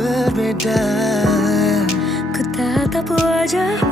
berbeda. Ku tatap wajah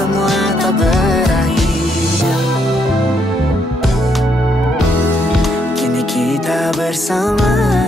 semua tak berakhir. Kini kita bersama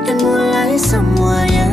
dan mulai semuanya.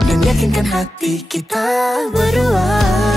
Dan yakinkan hati kita berdua.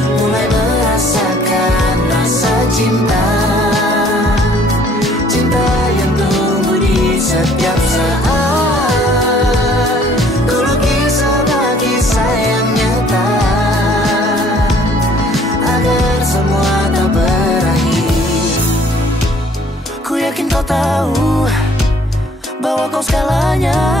segalanya.